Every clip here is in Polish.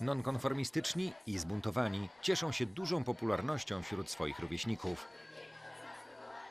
Nonkonformistyczni i zbuntowani cieszą się dużą popularnością wśród swoich rówieśników.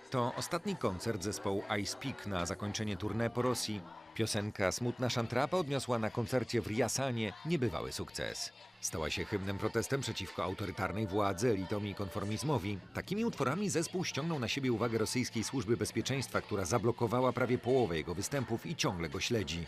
To ostatni koncert zespołu Ice Peak na zakończenie tournée po Rosji. Piosenka Smutna Szantrapa odniosła na koncercie w Riasanie niebywały sukces. Stała się hymnem protestem przeciwko autorytarnej władzy, elitom i konformizmowi. Takimi utworami zespół ściągnął na siebie uwagę rosyjskiej służby bezpieczeństwa, która zablokowała prawie połowę jego występów i ciągle go śledzi.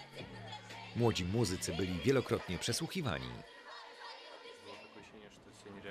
Młodzi muzycy byli wielokrotnie przesłuchiwani.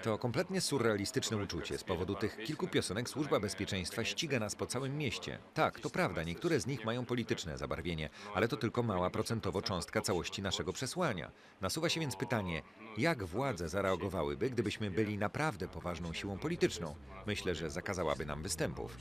To kompletnie surrealistyczne uczucie. Z powodu tych kilku piosenek służba bezpieczeństwa ściga nas po całym mieście. Tak, to prawda, niektóre z nich mają polityczne zabarwienie, ale to tylko mała procentowo cząstka całości naszego przesłania. Nasuwa się więc pytanie, jak władze zareagowałyby, gdybyśmy byli naprawdę poważną siłą polityczną? Myślę, że zakazałaby nam występów.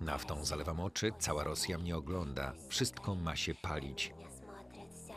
Naftą zalewam oczy, cała Rosja mnie ogląda, wszystko ma się palić.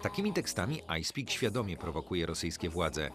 Takimi tekstami iSpeak świadomie prowokuje rosyjskie władze.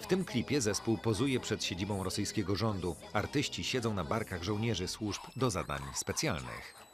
W tym klipie zespół pozuje przed siedzibą rosyjskiego rządu. Artyści siedzą na barkach żołnierzy służb do zadań specjalnych.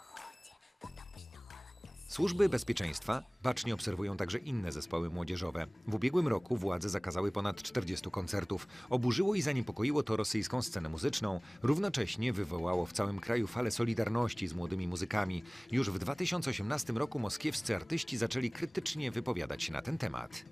Służby bezpieczeństwa bacznie obserwują także inne zespoły młodzieżowe. W ubiegłym roku władze zakazały ponad 40 koncertów. Oburzyło i zaniepokoiło to rosyjską scenę muzyczną. Równocześnie wywołało w całym kraju falę solidarności z młodymi muzykami. Już w 2018 roku moskiewscy artyści zaczęli krytycznie wypowiadać się na ten temat.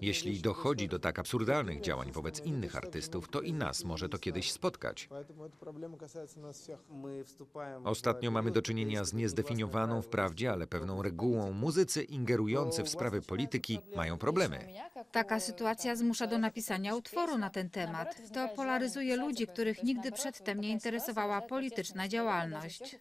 Jeśli dochodzi do tak absurdalnych działań wobec innych artystów, to i nas może to kiedyś spotkać. Ostatnio mamy do czynienia z niezdefiniowaną wprawdzie, ale pewną regułą. Muzycy ingerujący w sprawy polityki mają problemy. Taka sytuacja zmusza do napisania utworu na ten temat. To polaryzuje ludzi, których nigdy przedtem nie interesowała polityczna działalność.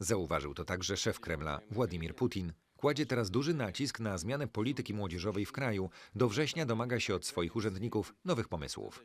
Zauważył to także szef Kremla, Władimir Putin kładzie teraz duży nacisk na zmianę polityki młodzieżowej w kraju. Do września domaga się od swoich urzędników nowych pomysłów.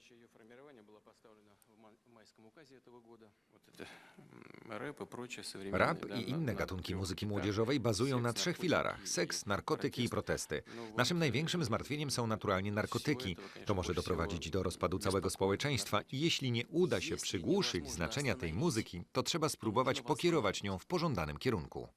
Rap i inne gatunki muzyki młodzieżowej bazują na trzech filarach: seks, narkotyki i protesty. Naszym największym zmartwieniem są naturalnie narkotyki. To może doprowadzić do rozpadu całego społeczeństwa i jeśli nie uda się przygłuszyć znaczenia tej muzyki, to trzeba spróbować pokierować nią w pożądanym kierunku.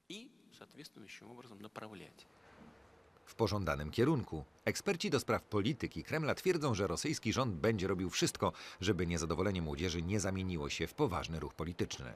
W pożądanym kierunku. Eksperci do spraw polityki Kremla twierdzą, że rosyjski rząd będzie robił wszystko, żeby niezadowolenie młodzieży nie zamieniło się w poważny ruch polityczny.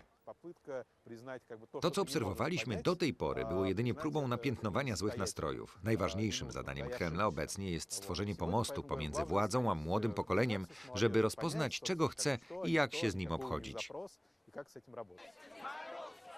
To, co obserwowaliśmy do tej pory, było jedynie próbą napiętnowania złych nastrojów. Najważniejszym zadaniem Kremla obecnie jest stworzenie pomostu pomiędzy władzą a młodym pokoleniem, żeby rozpoznać, czego chce i jak się z nim obchodzić.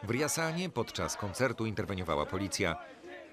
W Riasanie podczas koncertu interweniowała policja.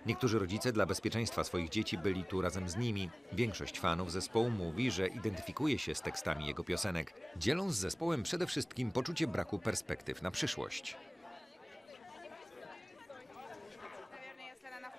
Niektórzy rodzice dla bezpieczeństwa swoich dzieci byli tu razem z nimi. Większość fanów zespołu mówi, że identyfikuje się z tekstami jego piosenek. Dzielą z zespołem przede wszystkim poczucie braku perspektyw na przyszłość.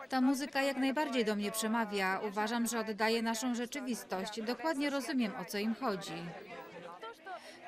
Ta muzyka jak najbardziej do mnie przemawia. Uważam, że oddaje naszą rzeczywistość. Dokładnie rozumiem, o co im chodzi.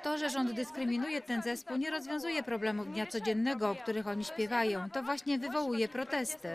To, że rząd dyskryminuje ten zespół, nie rozwiązuje problemów dnia codziennego, o których oni śpiewają. To właśnie wywołuje protesty.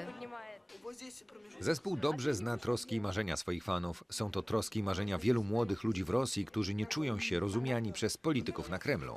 Zespół dobrze zna troski i marzenia swoich fanów. Są to troski i marzenia wielu młodych ludzi w Rosji, którzy nie czują się rozumiani przez polityków na Kremlu.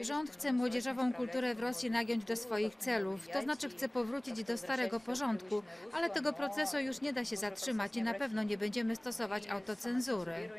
Rząd chce młodzieżową kulturę w Rosji nagiąć do swoich celów, to znaczy chce powrócić do starego porządku, ale tego procesu już nie da się zatrzymać i na pewno nie będziemy stosować autocenzury.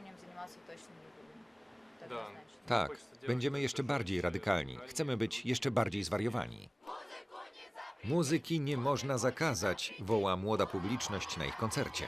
Tak, będziemy jeszcze bardziej radykalni. Chcemy być jeszcze bardziej zwariowani. Muzyki nie można zakazać, woła młoda publiczność na ich koncercie.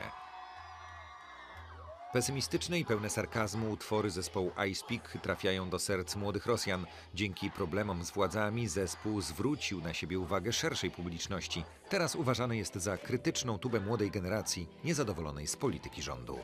Pesymistyczne i pełne sarkazmu utwory zespołu Ice Peak trafiają do serc młodych Rosjan. Dzięki problemom z władzami zespół zwrócił na siebie uwagę szerszej publiczności. Teraz uważany jest za krytyczną tubę młodej generacji niezadowolonej z polityki rządu.